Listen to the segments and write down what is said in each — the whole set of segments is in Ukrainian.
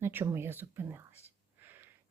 На чому я зупинилась?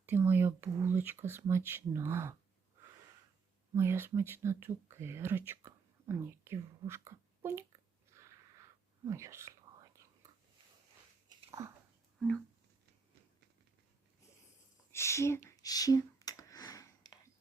Ти моя булочка смачна. Моя смачна цукерочка. А які вушка. Пуньк. Моя сладенька. А, ну. Ще, ще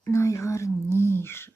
найгарніша,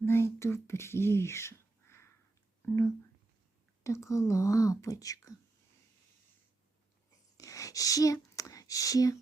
найдобріша. Ну, така лапочка. Ще, ще,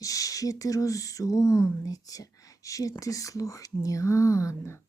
ще ти розумниця, ще ти слухняна.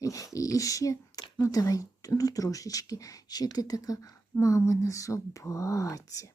І, і ще, ну давай, ну трошечки, ще ти така мамина собаця,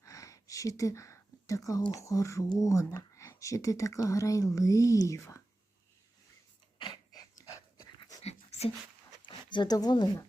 ще ти така охорона, ще ти така грайлива. Все, задоволена?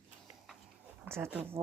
Задоволена.